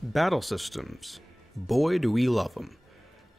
Battle systems. Boy, do we love them.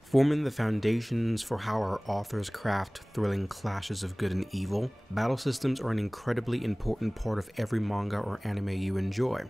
Forming the foundations for how our authors craft thrilling clashes of good and evil, battle systems are an incredibly important part of every manga or anime you enjoy.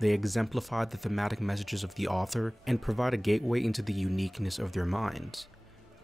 They exemplify the thematic messages of the author and provide a gateway into the uniqueness of their minds.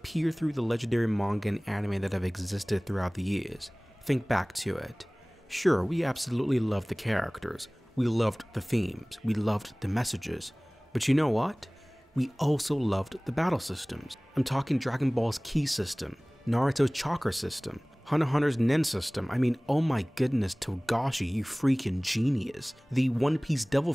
Peer through the legendary manga and anime that have existed throughout the years. Think back to it. Sure, we absolutely love the characters, we loved the themes, we loved the messages. But you know what? We also loved the battle systems. I'm talking Dragon Ball's Ki system, Naruto's Chakra system, Hunter Hunter's Nen system. I mean, oh my goodness, Togashi, you freaking genius. The One Piece Devil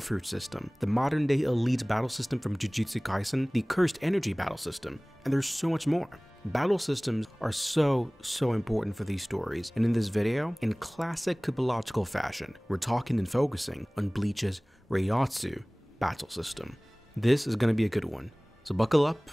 Fruit system, the modern day elite battle system from Jujutsu Kaisen, the Cursed Energy battle system, and there's so much more. Battle systems are so, so important for these stories, and in this video, in classic Kuppological fashion, we're talking and focusing on Bleach's Reiatsu battle system. This is going to be a good one, so buckle up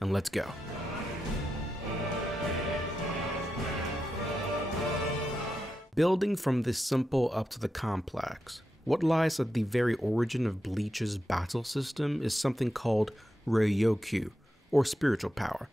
and let's go. Building from the simple up to the complex, what lies at the very origin of Bleach's battle system is something called Ryokyu, or spiritual power,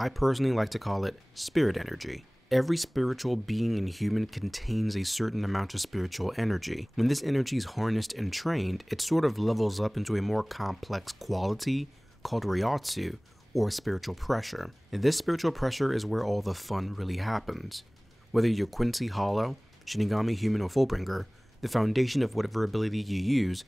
I personally like to call it spirit energy. Every spiritual being and human contains a certain amount of spiritual energy. When this energy is harnessed and trained, it sort of levels up into a more complex quality called Reiatsu, or spiritual pressure. And this spiritual pressure is where all the fun really happens. Whether you're Quincy Hollow, Shinigami Human or Fullbringer, the foundation of whatever ability you use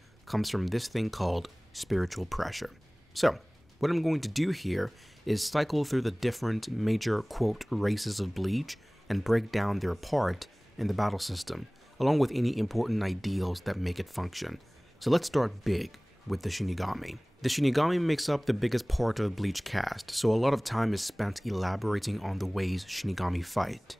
comes from this thing called spiritual pressure. So, what I'm going to do here is cycle through the different major quote races of Bleach and break down their part in the battle system, along with any important ideals that make it function. So let's start big with the Shinigami. The Shinigami makes up the biggest part of Bleach cast, so a lot of time is spent elaborating on the ways Shinigami fight.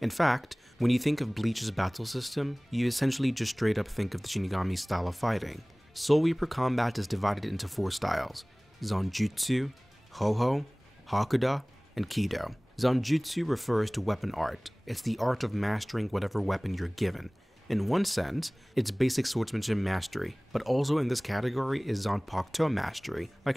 In fact, when you think of Bleach's battle system, you essentially just straight up think of the Shinigami style of fighting. Soul Reaper combat is divided into four styles, Zanjutsu, Ho-Ho, Hakuda, and Kido. Zanjutsu refers to weapon art. It's the art of mastering whatever weapon you're given. In one sense, it's basic swordsmanship mastery, but also in this category is Zanpakuto mastery, like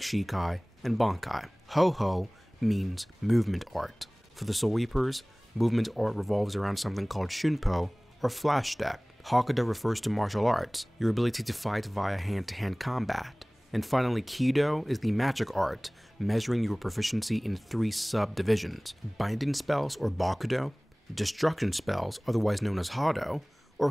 Shikai and Bankai. Ho-Ho means movement art. For the Soul Reapers, movement art revolves around something called Shunpo, or flash step. Hakuda refers to martial arts, your ability to fight via hand-to-hand -hand combat. And finally, Kido is the magic art, measuring your proficiency in three subdivisions binding spells or Bakudo, destruction spells, otherwise known as Hado, or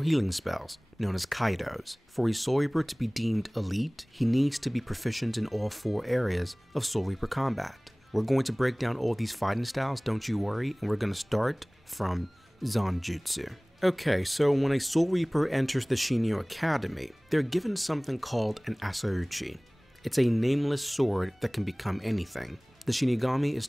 healing spells, known as Kaidos. For a Soul Reaper to be deemed elite, he needs to be proficient in all four areas of Soul Reaper combat. We're going to break down all these fighting styles, don't you worry, and we're going to start from Zanjutsu. Okay, so when a Soul Reaper enters the Shinyo Academy, they're given something called an Asauchi. It's a nameless sword that can become anything. The Shinigami is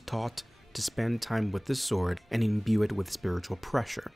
taught to spend time with this sword and imbue it with spiritual pressure.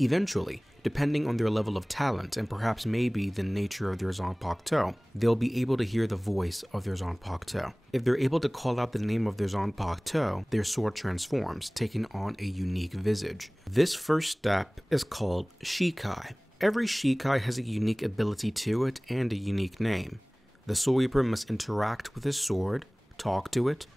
Eventually, depending on their level of talent and perhaps maybe the nature of their Zanpakuto, they'll be able to hear the voice of their Zanpakuto. If they're able to call out the name of their Zanpakuto, their sword transforms, taking on a unique visage. This first step is called Shikai. Every Shikai has a unique ability to it and a unique name. The Soul Reaper must interact with his sword, talk to it,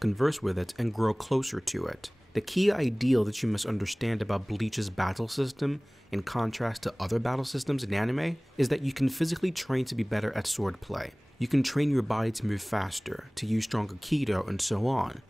converse with it, and grow closer to it. The key ideal that you must understand about Bleach's battle system, in contrast to other battle systems in anime, is that you can physically train to be better at sword play. You can train your body to move faster, to use stronger Kido, and so on.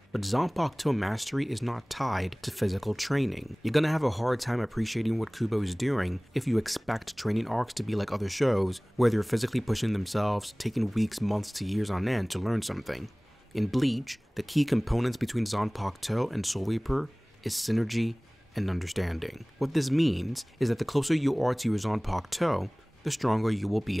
But Zanpakuto mastery is not tied to physical training. You're gonna have a hard time appreciating what Kubo is doing if you expect training arcs to be like other shows, where they're physically pushing themselves, taking weeks, months to years on end to learn something. In Bleach, the key components between Zanpakuto and Soul Reaper is synergy and understanding. What this means is that the closer you are to your Zanpakuto, the stronger you will be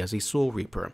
as a Soul Reaper.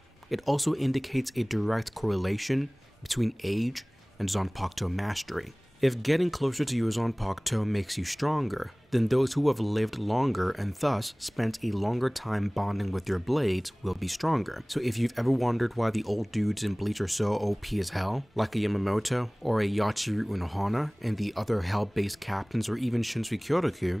It also indicates a direct correlation between age and Zanpakuto mastery. If getting closer to your Zanpakuto makes you stronger, then those who have lived longer and thus spent a longer time bonding with their blades will be stronger. So if you've ever wondered why the old dudes in Bleach are so OP as hell, like a Yamamoto or a Yachiru Unohana and the other hell-based captains or even Shunsui Kyoraku,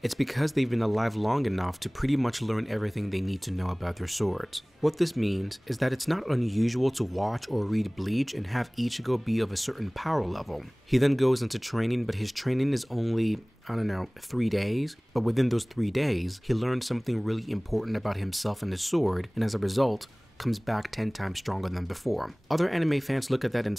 it's because they've been alive long enough to pretty much learn everything they need to know about their swords. What this means is that it's not unusual to watch or read Bleach and have Ichigo be of a certain power level. He then goes into training, but his training is only I don't know, three days. But within those three days, he learned something really important about himself and his sword, and as a result, comes back 10 times stronger than before. Other anime fans look at that and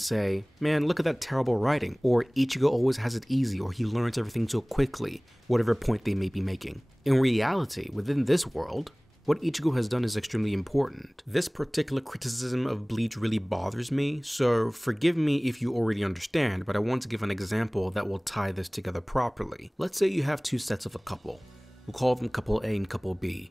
say, man, look at that terrible writing, or Ichigo always has it easy, or he learns everything so quickly, whatever point they may be making. In reality, within this world, what Ichigo has done is extremely important. This particular criticism of Bleach really bothers me, so forgive me if you already understand, but I want to give an example that will tie this together properly. Let's say you have two sets of a couple. We'll call them couple A and couple B.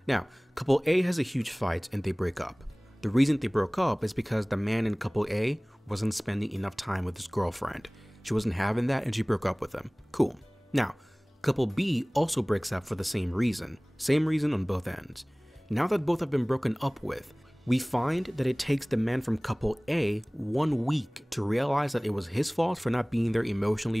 Now, couple A has a huge fight and they break up. The reason they broke up is because the man in couple A wasn't spending enough time with his girlfriend. She wasn't having that and she broke up with him. Cool. Now, couple B also breaks up for the same reason. Same reason on both ends. Now that both have been broken up with, we find that it takes the man from couple A one week to realize that it was his fault for not being there emotionally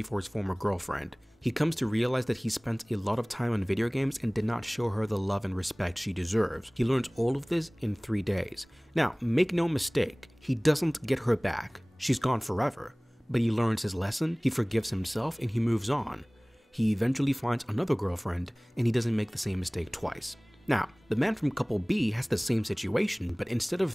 for his former girlfriend. He comes to realize that he spent a lot of time on video games and did not show her the love and respect she deserves. He learns all of this in three days. Now, make no mistake, he doesn't get her back. She's gone forever. But he learns his lesson, he forgives himself, and he moves on. He eventually finds another girlfriend, and he doesn't make the same mistake twice. Now, the man from couple B has the same situation, but instead of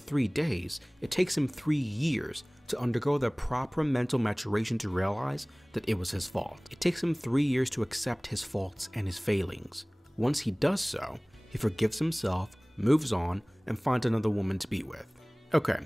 three days, it takes him three years to undergo the proper mental maturation to realize that it was his fault. It takes him three years to accept his faults and his failings. Once he does so, he forgives himself, moves on, and finds another woman to be with. Okay,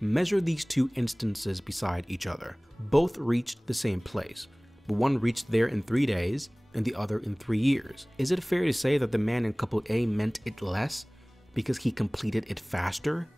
measure these two instances beside each other. Both reached the same place, but one reached there in three days, and the other in three years. Is it fair to say that the man in couple A meant it less because he completed it faster?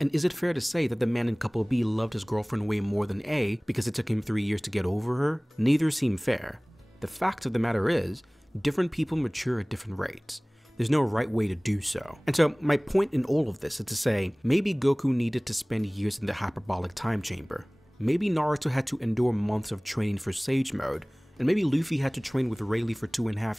And is it fair to say that the man in couple B loved his girlfriend way more than A because it took him three years to get over her? Neither seem fair. The fact of the matter is, different people mature at different rates. There's no right way to do so. And so my point in all of this is to say, maybe Goku needed to spend years in the hyperbolic time chamber. Maybe Naruto had to endure months of training for Sage Mode, and maybe Luffy had to train with Rayleigh for two and a half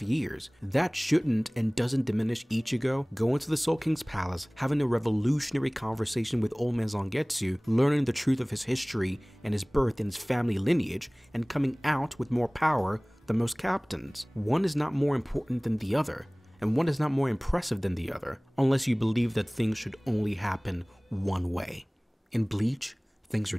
years. That shouldn't and doesn't diminish Ichigo going to the Soul King's palace, having a revolutionary conversation with old man Zangetsu, learning the truth of his history and his birth and his family lineage, and coming out with more power than most captains. One is not more important than the other, and one is not more impressive than the other, unless you believe that things should only happen one way. In Bleach, things are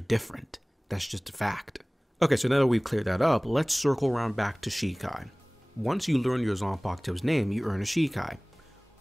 different. That's just a fact. Okay, so now that we've cleared that up, let's circle around back to Shikai. Once you learn your Zanpakuto's name, you earn a Shikai.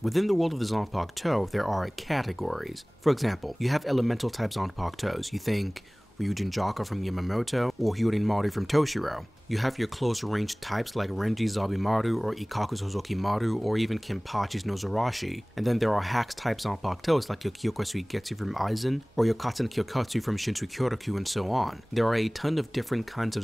Within the world of the Zanpakuto, there are categories. For example, you have elemental type Zanpakutos. You think Ryujin Jakka from Yamamoto, or Hyorin Maru from Toshiro. You have your close range types like Renji Zabimaru or Ikkaku's Hozokimaru or even Kenpachi's Nozarashi. And then there are hacks types Zanpakutos like your Kyoka Suigetsu from Aizen or your Katen Kyokotsu from Shunsui Kyoraku and so on. There are a ton of different kinds of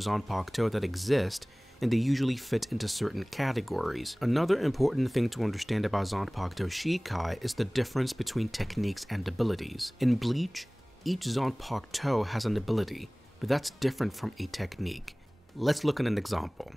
Zanpakuto that exist and they usually fit into certain categories. Another important thing to understand about Zanpakuto Shikai is the difference between techniques and abilities. In Bleach, each Zanpakuto has an ability, but that's different from a technique. Let's look at an example.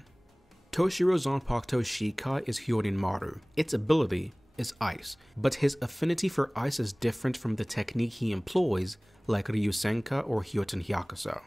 Toshiro Zanpakuto Shika is Hyorin Maru. Its ability is ice, but his affinity for ice is different from the technique he employs like Ryusenka or Hyoten Hyakuso.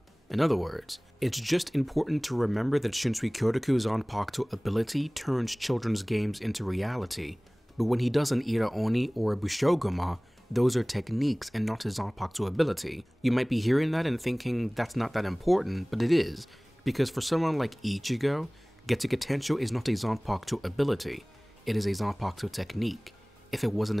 In other words, it's just important to remember that Shunsui Kyoraku's Zanpakuto ability turns children's games into reality, but when he does an Iro Oni or a Bushoguma, those are techniques and not his Zanpakuto ability. You might be hearing that and thinking that's not that important, but it is, because for someone like Ichigo, Getsuga Tensho is not a Zanpakuto ability, it is a Zanpakuto technique. If it was an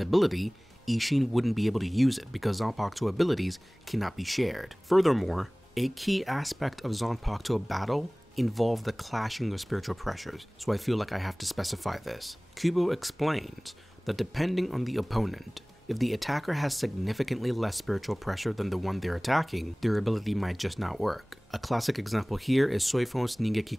ability, Isshin wouldn't be able to use it because Zanpakuto abilities cannot be shared. Furthermore, a key aspect of Zanpakuto battle involved the clashing of spiritual pressures, so I feel like I have to specify this. Kubo explains that depending on the opponent, if the attacker has significantly less spiritual pressure than the one they're attacking, their ability might just not work. A classic example here is Soifon's Nigeki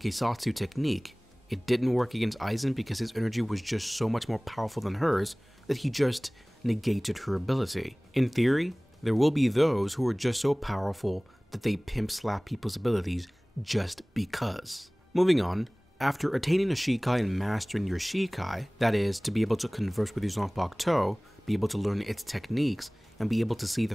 Kessatsu technique. It didn't work against Aizen because his energy was just so much more powerful than hers that he just negated her ability. In theory, there will be those who are just so powerful that they pimp slap people's abilities just because. Moving on, after attaining a Shikai and mastering your Shikai, that is, to be able to converse with your Zanpakuto, be able to learn its techniques, and be able to see the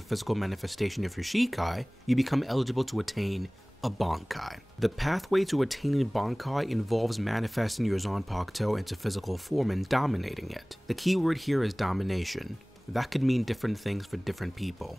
physical manifestation of your Shikai, you become eligible to attain a Bankai. The pathway to attaining Bankai involves manifesting your Zanpakuto into physical form and dominating it. The key word here is domination. That could mean different things for different people.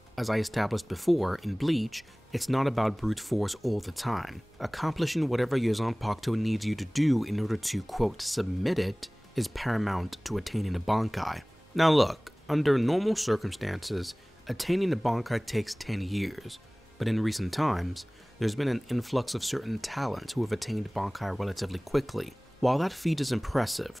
As I established before, in Bleach, it's not about brute force all the time. Accomplishing whatever your Zanpakuto needs you to do in order to, quote, submit it is paramount to attaining a Bankai. Now look, under normal circumstances, attaining a Bankai takes 10 years, but in recent times, there's been an influx of certain talents who have attained Bankai relatively quickly. While that feat is impressive,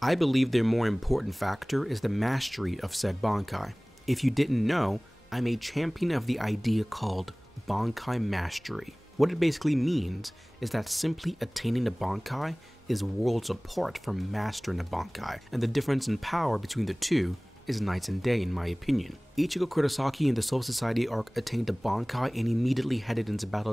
I believe their more important factor is the mastery of said Bankai. If you didn't know, I'm a champion of the idea called Bankai Mastery. What it basically means is that simply attaining a Bankai is worlds apart from mastering a Bankai, and the difference in power between the two is night and day in my opinion. Ichigo Kurosaki in the Soul Society arc attained a Bankai and immediately headed into battle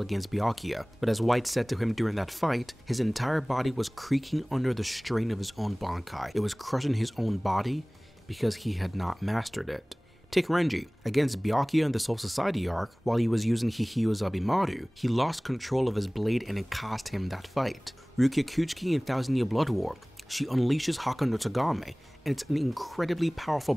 against Byakuya, but as White said to him during that fight, his entire body was creaking under the strain of his own Bankai. It was crushing his own body because he had not mastered it. Take Renji. Against Byakuya in the Soul Society arc, while he was using Hihio Zabimaru, he lost control of his blade and it cost him that fight. Rukia Kuchiki in Thousand Year Blood War. She unleashes Hakka no Togame and it's an incredibly powerful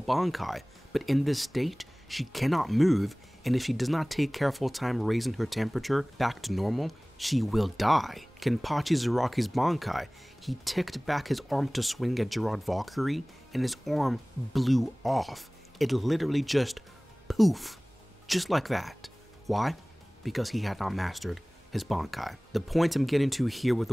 Bankai, but in this state, she cannot move, and if she does not take careful time raising her temperature back to normal, she will die. Kenpachi Zaraki's Bankai, he ticked back his arm to swing at Gerard Valkyrie, and his arm blew off. It literally just poof, just like that. Why? Because he had not mastered his Bankai. The point I'm getting to here with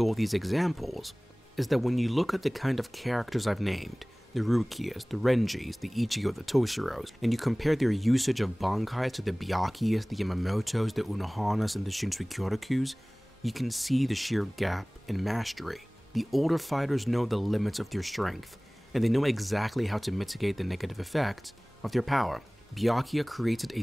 all these examples is that when you look at the kind of characters I've named, the Rukias, the Renjis, the Ichigo, the Toshiros, and you compare their usage of Bankai to the Byakuyas, the Yamamotos, the Unohanas, and the Shunsui Kyorakus, you can see the sheer gap in mastery. The older fighters know the limits of their strength, and they know exactly how to mitigate the negative effects of their power. Byakuya created a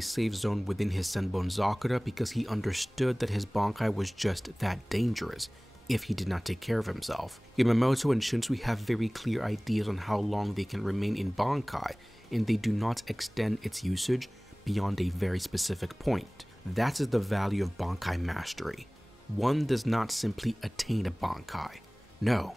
safe zone within his Senbon Zakura because he understood that his Bankai was just that dangerous, if he did not take care of himself. Yamamoto and Shunsui have very clear ideas on how long they can remain in Bankai, and they do not extend its usage beyond a very specific point. That is the value of Bankai mastery. One does not simply attain a Bankai. No,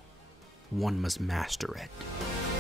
one must master it.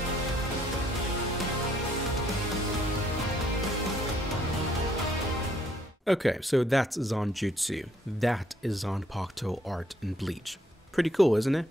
Okay, so that's Zanjutsu. That is Zanpakuto art in Bleach. Pretty cool, isn't it?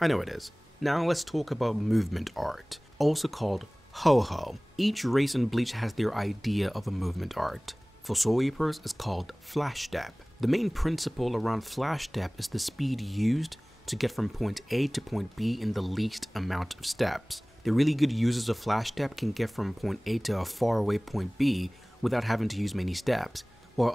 I know it is. Now let's talk about movement art, also called Ho-Ho. Each race in Bleach has their idea of a movement art. For Soul Reapers, it's called Flash Step. The main principle around Flash Step is the speed used to get from point A to point B in the least amount of steps. The really good users of Flash Step can get from point A to a faraway point B without having to use many steps while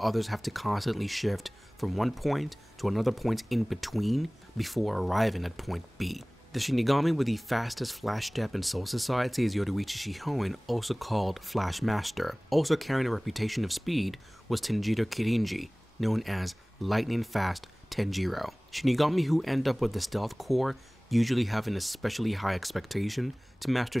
others have to constantly shift from one point to another point in between before arriving at point B. The Shinigami with the fastest flash step in Soul Society is Yoruichi Shihoin, also called Flash Master. Also carrying a reputation of speed was Tenjiro Kirinji, known as Lightning Fast Tenjiro. Shinigami who end up with the Stealth Core usually have an especially high expectation to master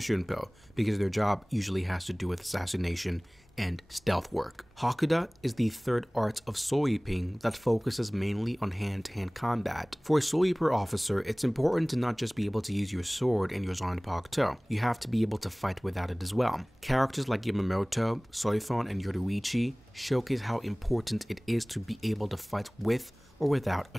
Shunpo because their job usually has to do with assassination and stealth work. Hakuda is the third art of Soul Reaping that focuses mainly on hand-to-hand -hand combat. For a Soul Reaper officer, it's important to not just be able to use your sword and your Zanpakuto, you have to be able to fight without it as well. Characters like Yamamoto, Soifon, and Yoruichi showcase how important it is to be able to fight with or without a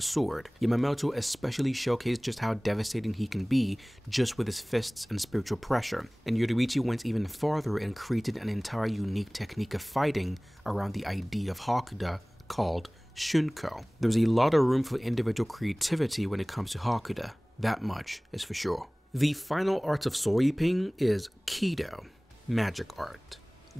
sword. Yamamoto especially showcased just how devastating he can be just with his fists and spiritual pressure, and Yoruichi went even farther and created an entire unique technique of fighting around the idea of Hakuda called Shunko. There's a lot of room for individual creativity when it comes to Hakuda, that much is for sure. The final art of Soul Reaping is Kido, magic art.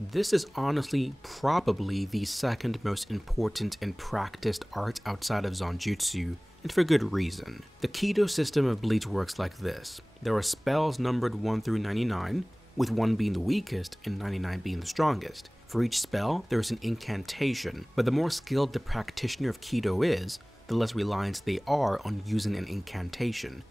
This is honestly probably the second most important and practiced art outside of Zanjutsu and for good reason. The Kido system of Bleach works like this. There are spells numbered 1 through 99, with 1 being the weakest and 99 being the strongest. For each spell, there is an incantation, but the more skilled the practitioner of Kido is, the less reliant they are on using an incantation.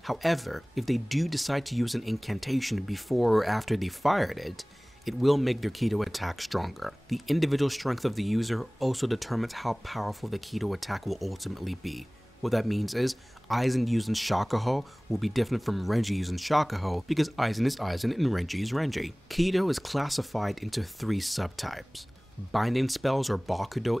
However, if they do decide to use an incantation before or after they fired it, it will make their Kido attack stronger. The individual strength of the user also determines how powerful the Kido attack will ultimately be. What that means is, Aizen using Shakkaho will be different from Renji using Shakkaho because Aizen is Aizen and Renji is Renji. Kido is classified into three subtypes. Binding spells or Bakudo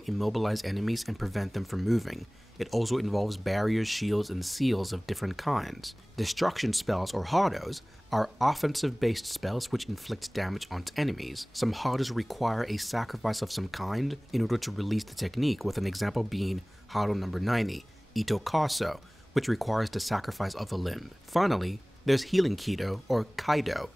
immobilize enemies and prevent them from moving. It also involves barriers, shields, and seals of different kinds. Destruction spells or Hados are offensive based spells which inflict damage onto enemies. Some Hados require a sacrifice of some kind in order to release the technique, with an example being Hado number 90, Itto Kaso, which requires the sacrifice of a limb. Finally, there's Healing Kido, or Kaido,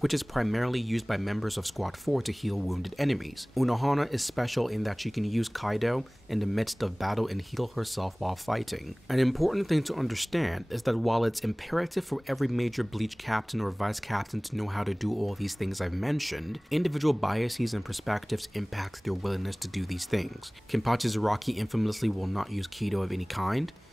which is primarily used by members of Squad 4 to heal wounded enemies. Unohana is special in that she can use Kaido in the midst of battle and heal herself while fighting. An important thing to understand is that while it's imperative for every major Bleach captain or vice captain to know how to do all these things I've mentioned, individual biases and perspectives impact their willingness to do these things. Kenpachi Zaraki infamously will not use Kido of any kind,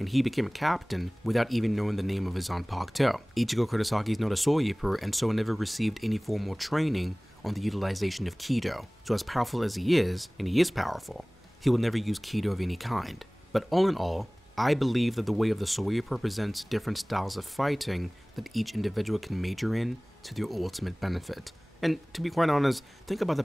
and he became a captain without even knowing the name of his own Zanpakuto. Ichigo Kurosaki is not a Soul and so never received any formal training on the utilization of Kido. So as powerful as he is, and he is powerful, he will never use Kido of any kind. But all in all, I believe that the way of the Soul presents different styles of fighting that each individual can major in to their ultimate benefit. And to be quite honest, think about the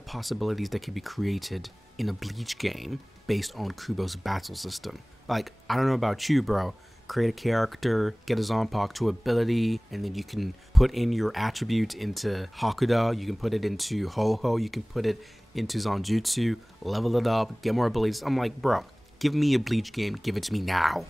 possibilities that could be created in a Bleach game based on Kubo's battle system. Like, I don't know about you, bro. Create a character, get a Zanpakuto ability, and then you can put in your attributes into Hakuda, you can put it into Ho-Ho, you can put it into Zanjutsu, level it up, get more abilities. I'm like, bro, give me a Bleach game, give it to me now.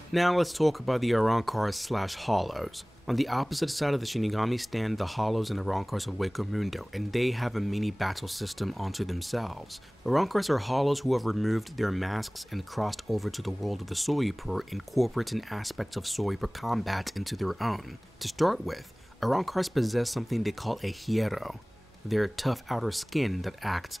Now let's talk about the Arrancars slash Hollows. On the opposite side of the Shinigami stand the Hollows and Arrancars of Hueco Mundo, and they have a mini battle system onto themselves. Arrancars are Hollows who have removed their masks and crossed over to the world of the Reaper, incorporating aspects of Reaper combat into their own. To start with, Arrancars possess something they call a Hierro, their tough outer skin that acts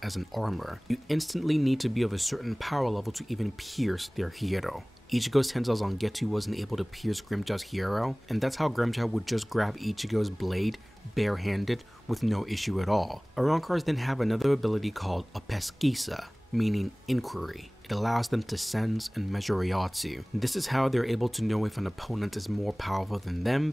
as an armor. You instantly need to be of a certain power level to even pierce their Hierro. Ichigo's Tensa Zangetsu wasn't able to pierce Grimmjow's Hierro, and that's how Grimmjow would just grab Ichigo's blade barehanded with no issue at all. Arrancars then have another ability called a Pesquisa, meaning inquiry. It allows them to sense and measure Reiatsu. This is how they're able to know if an opponent is more powerful than them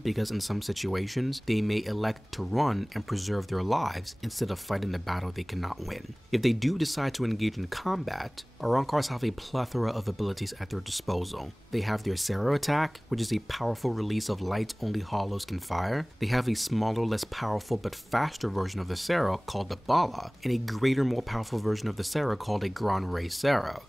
because in some situations, they may elect to run and preserve their lives instead of fighting the battle they cannot win. If they do decide to engage in combat, Arrancars have a plethora of abilities at their disposal. They have their Cero attack, which is a powerful release of light only hollows can fire. They have a smaller, less powerful, but faster version of the Cero called the Bala, and a greater, more powerful version of the Cero called a Gran Rey Cero.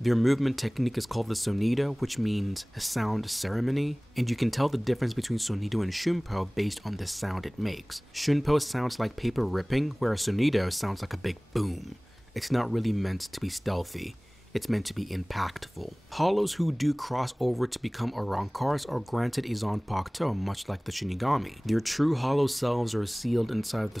Their movement technique is called the Sonido, which means sound ceremony, and you can tell the difference between Sonido and Shunpo based on the sound it makes. Shunpo sounds like paper ripping, whereas Sonido sounds like a big boom. It's not really meant to be stealthy it's meant to be impactful. Hollows who do cross over to become Arrancars are granted a Zanpakuto, much like the Shinigami. Their true Hollow selves are sealed inside the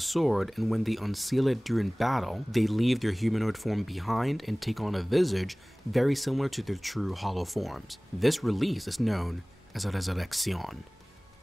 sword, and when they unseal it during battle, they leave their humanoid form behind and take on a visage very similar to their true Hollow forms. This release is known as a Resurrection,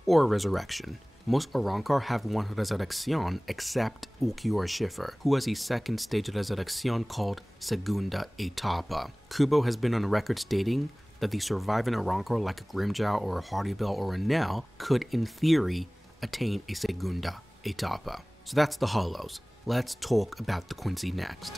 or resurrection. Most Arrancar have one resurrection except Ulquiorra Cifer, who has a second stage resurrection called Segunda Etapa. Kubo has been on record stating that the surviving Arrancar like a Grimmjow or a Harribel or a Enel could in theory attain a Segunda Etapa. So that's the Hollows. Let's talk about the Quincy next.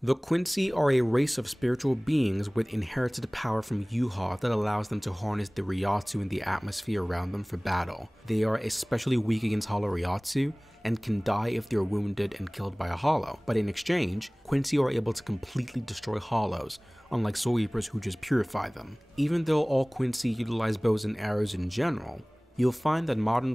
The Quincy are a race of spiritual beings with inherited power from Yuha that allows them to harness the Reiatsu in the atmosphere around them for battle. They are especially weak against Hollow Reiatsu and can die if they are wounded and killed by a Hollow, but in exchange, Quincy are able to completely destroy Hollows, unlike Soul Reapers who just purify them. Even though all Quincy utilize bows and arrows in general, you'll find that modern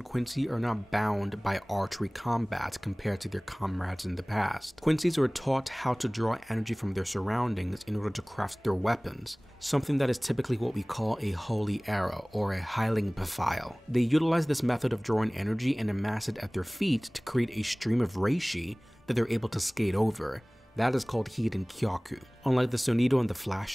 Quincy are not bound by archery combat compared to their comrades in the past. Quincy's are taught how to draw energy from their surroundings in order to craft their weapons, something that is typically what we call a holy arrow or a Heilig Pfeil. They utilize this method of drawing energy and amass it at their feet to create a stream of reishi that they're able to skate over, that is called Hirenkyaku. Unlike the Sonido and the Flash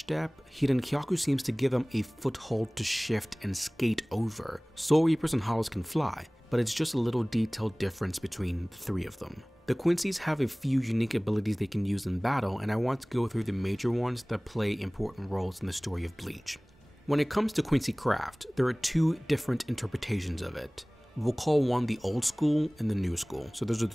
Step, Hirenkyaku seems to give them a foothold to shift and skate over. Soul Reapers and Hollows can fly, but it's just a little detailed difference between the three of them. The Quincy's have a few unique abilities they can use in battle, and I want to go through the major ones that play important roles in the story of Bleach. When it comes to Quincy Craft, there are two different interpretations of it. We'll call one the old school and the new school. So those are the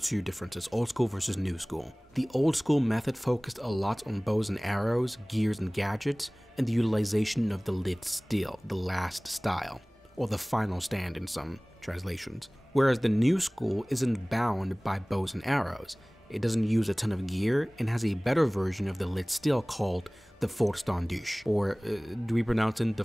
two differences, old school versus new school. The old school method focused a lot on bows and arrows, gears and gadgets, and the utilization of the Letzt Stil, the last style, or the final stand in some translations. Whereas the new school isn't bound by bows and arrows. It doesn't use a ton of gear and has a better version of the Letzt Stil called the Vollstandig, or uh, do we pronounce it the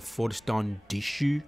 Vollstandig?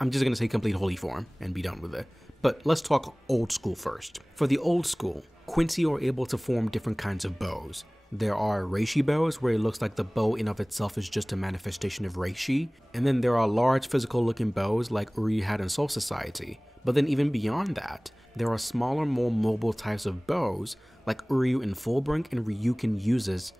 I'm just gonna say complete holy form and be done with it. But let's talk old school first. For the old school, Quincy are able to form different kinds of bows. There are Reishi bows, where it looks like the bow in of itself is just a manifestation of Reishi, and then there are large physical looking bows like Uryu had in Soul Society. But then even beyond that, there are smaller, more mobile types of bows like Uryu in Fullbringt and Ryuken uses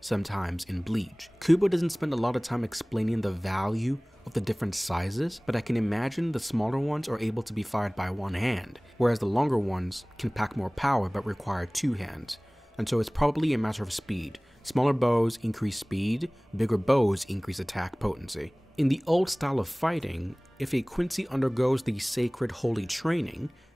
sometimes in Bleach. Kubo doesn't spend a lot of time explaining the value of the different sizes, but I can imagine the smaller ones are able to be fired by one hand, whereas the longer ones can pack more power but require two hands. And so it's probably a matter of speed. Smaller bows increase speed, bigger bows increase attack potency. In the old style of fighting, if a Quincy undergoes the sacred holy training,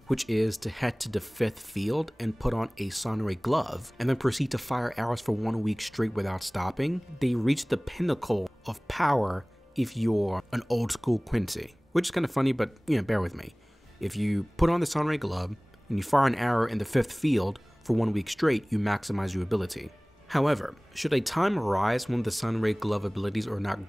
which is to head to the fifth field and put on a Sanrei glove, and then proceed to fire arrows for one week straight without stopping, they reach the pinnacle of power if you're an old school Quincy, which is kind of funny, but you know, bear with me. If you put on the Sanrei glove and you fire an arrow in the fifth field for one week straight, you maximize your ability. However, should a time arise when the Sanrei glove abilities are not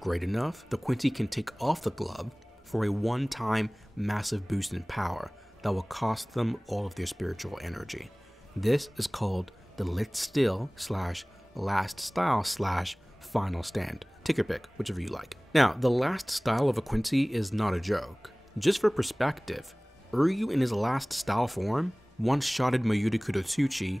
great enough, the Quincy can take off the glove for a one-time massive boost in power that will cost them all of their spiritual energy. This is called the Letzt Stil slash last style slash final stand. Take your pick, whichever you like. Now, the last style of a Quincy is not a joke. Just for perspective, Uryu in his last style form one-shotted Mayuri Kurotsuchi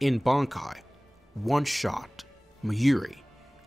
in Bankai. One shot. Mayuri.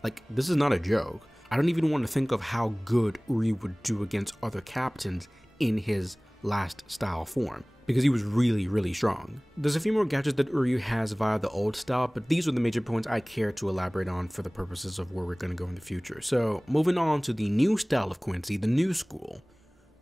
Like, this is not a joke. I don't even want to think of how good Uryu would do against other captains in his last style form because he was really, really strong. There's a few more gadgets that Uryu has via the old style, but these are the major points I care to elaborate on for the purposes of where we're going to go in the future. So moving on to the new style of Quincy, the new school,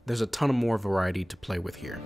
there's a ton of more variety to play with here.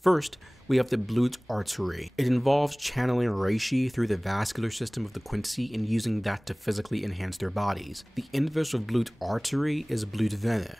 First, we have the Blut Arterie. It involves channeling Reishi through the vascular system of the Quincy and using that to physically enhance their bodies. The inverse of Blut Arterie is Blutvene,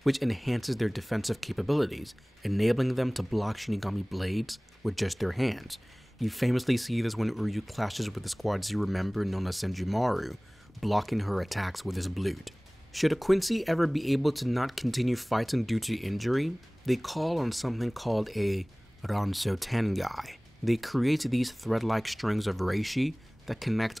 which enhances their defensive capabilities, enabling them to block Shinigami blades with just their hands. You famously see this when Uryu clashes with the Squad Zero member known as Senjumaru, blocking her attacks with his blut. Should a Quincy ever be able to not continue fighting due to injury, they call on something called a Ranso Tengai. They create these thread-like strings of reishi that connect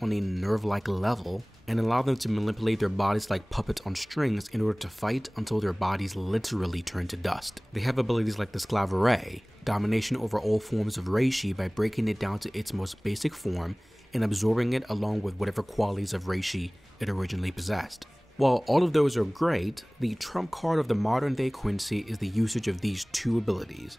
on a nerve-like level and allow them to manipulate their bodies like puppets on strings in order to fight until their bodies literally turn to dust. They have abilities like the Sklaverei, domination over all forms of Reishi by breaking it down to its most basic form and absorbing it along with whatever qualities of Reishi it originally possessed. While all of those are great, the trump card of the modern day Quincy is the usage of these two abilities.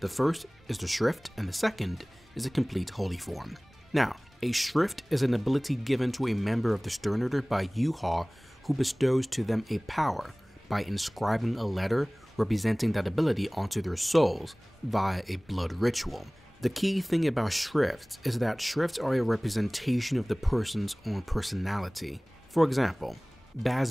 The first is the Schrift, and the second is a complete holy form. Now, a schrift is an ability given to a member of the Sternritter by Yuha who bestows to them a power by inscribing a letter representing that ability onto their souls via a blood ritual. The key thing about schrifts is that schrifts are a representation of the person's own personality. For example, Baz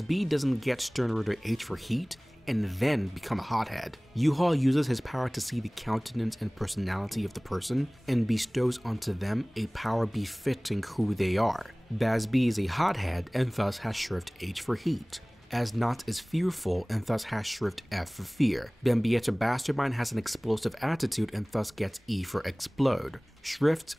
B doesn't get Sternritter H for heat, and then become a hothead. Yuha uses his power to see the countenance and personality of the person and bestows onto them a power befitting who they are. Baz B is a hothead and thus has Schrift H for heat. As Nodt is fearful and thus has schrift F for fear. Bambietta Basterbine has an explosive attitude and thus gets E for explode. Schrifts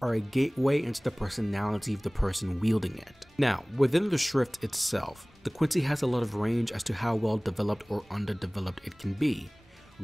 are a gateway into the personality of the person wielding it. Now, within the schrift itself, the Quincy has a lot of range as to how well developed or underdeveloped it can be.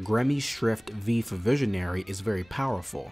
Gremmy's schrift V for visionary is very powerful,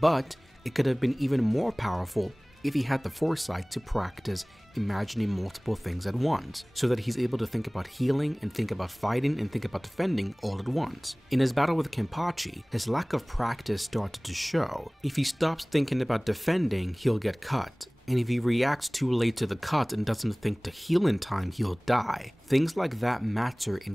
but it could have been even more powerful if he had the foresight to practice imagining multiple things at once, so that he's able to think about healing and think about fighting and think about defending all at once. In his battle with Kenpachi, his lack of practice started to show. If he stops thinking about defending, he'll get cut. And if he reacts too late to the cut and doesn't think to heal in time, he'll die. Things like that matter in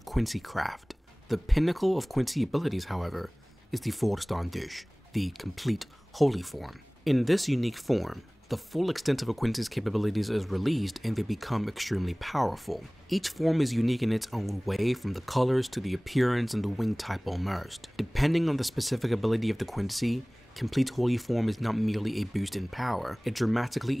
Quincy craft. The pinnacle of Quincy abilities, however, is the Vollstandig, the complete holy form. In this unique form, the full extent of a Quincy's capabilities is released and they become extremely powerful. Each form is unique in its own way from the colors to the appearance and the wing type almost. Depending on the specific ability of the Quincy, Complete Holy Form is not merely a boost in power, it dramatically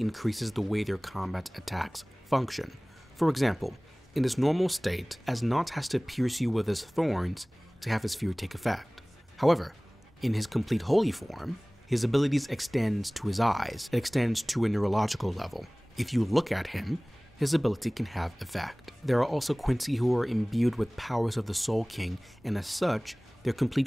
increases the way their combat attacks function. For example, in this normal state, As Nodt has to pierce you with his thorns to have his fear take effect. However, in his Complete Holy Form, his abilities extends to his eyes, it extends to a neurological level. If you look at him, his ability can have effect. There are also Quincy who are imbued with powers of the Soul King, and as such, their complete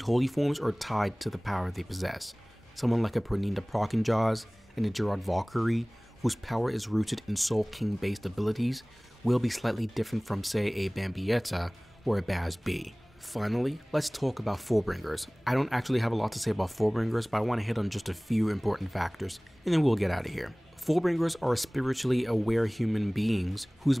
holy forms are tied to the power they possess. Someone like a Pernida Parnkgjas and a Gerard Valkyrie, whose power is rooted in Soul King based abilities, will be slightly different from, say, a Bambietta or a Baz B. Finally, let's talk about Fullbringers. I don't actually have a lot to say about Fullbringers, but I want to hit on just a few important factors, and then we'll get out of here. Fullbringers are spiritually aware human beings whose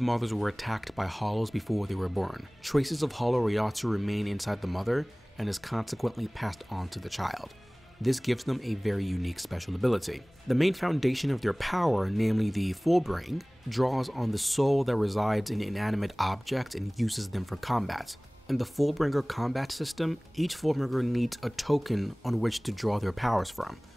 mothers were attacked by hollows before they were born. Traces of hollow Reiatsu remain inside the mother and is consequently passed on to the child. This gives them a very unique special ability. The main foundation of their power, namely the Fullbring, draws on the soul that resides in inanimate objects and uses them for combat. In the Fullbringer combat system, each Fullbringer needs a token on which to draw their powers from.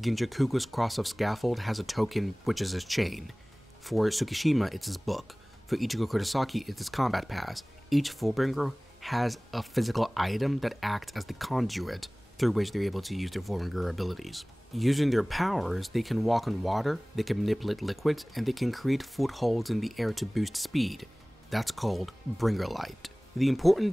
Ginjo Kugo's Cross of Scaffold has a token which is his chain. For Tsukishima, it's his book. For Ichigo Kurosaki, it's his combat pass. Each Fullbringer has a physical item that acts as the conduit through which they're able to use their Fullbringer abilities. Using their powers, they can walk on water, they can manipulate liquids, and they can create footholds in the air to boost speed. That's called Bringer Light. The important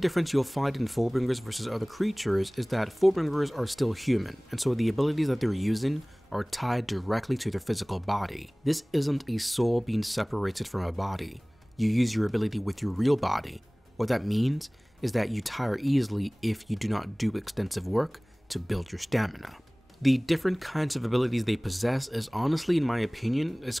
difference you'll find in Fullbringers versus other creatures is that Fullbringers are still human, and so the abilities that they're using are tied directly to their physical body. This isn't a soul being separated from a body. You use your ability with your real body. What that means is that you tire easily if you do not do extensive work to build your stamina. The different kinds of abilities they possess is honestly, in my opinion, is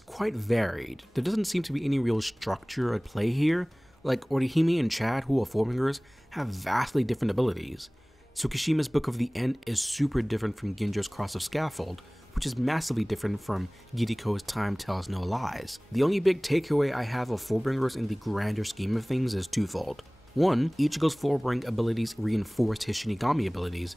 quite varied. There doesn't seem to be any real structure at play here, like Orihime and Chad, who are Fullbringers, have vastly different abilities. Tsukishima's Book of the End is super different from Ginjo's Cross of Scaffold, which is massively different from Giriko's Time Tells No Lies. The only big takeaway I have of Fullbringers in the grander scheme of things is twofold. One, Ichigo's Fullbring abilities reinforced his Shinigami abilities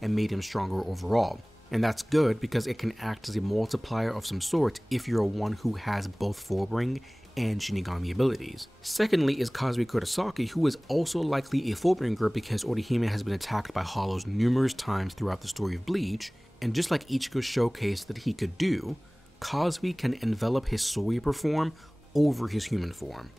and made him stronger overall. And that's good because it can act as a multiplier of some sort if you're one who has both Fullbring and Shinigami abilities. Secondly is Kazui Kurosaki, who is also likely a Fullbringer because Orihime has been attacked by Hollows numerous times throughout the story of Bleach, and just like Ichigo showcased that he could do, Kazui can envelop his Soul Reaper form over his human form.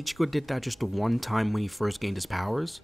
Ichigo did that just one time when he first gained his powers,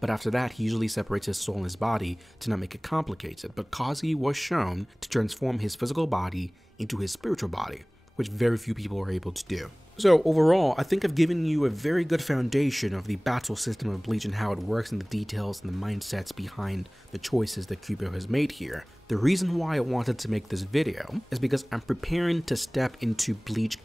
but after that he usually separates his soul and his body to not make it complicated, but Kazui was shown to transform his physical body into his spiritual body, which very few people are able to do. So overall, I think I've given you a very good foundation of the battle system of Bleach and how it works and the details and the mindsets behind the choices that Kubo has made here. The reason why I wanted to make this video is because I'm preparing to step into Bleach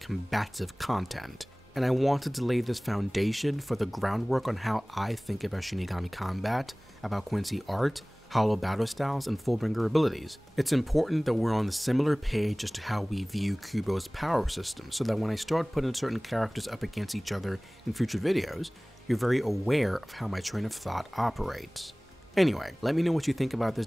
combative content. And I wanted to lay this foundation for the groundwork on how I think about Shinigami combat, about Quincy art, hollow battle styles, and Fullbringer abilities. It's important that we're on the similar page as to how we view Kubo's power system, so that when I start putting certain characters up against each other in future videos, you're very aware of how my train of thought operates. Anyway, let me know what you think about this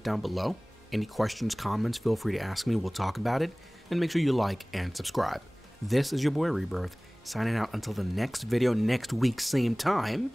down below. Any questions, comments, feel free to ask me, we'll talk about it, and make sure you like and subscribe. This is your boy Rebirth, Signing out until the next video next week, same time.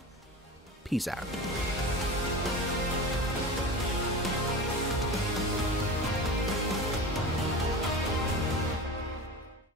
Peace out.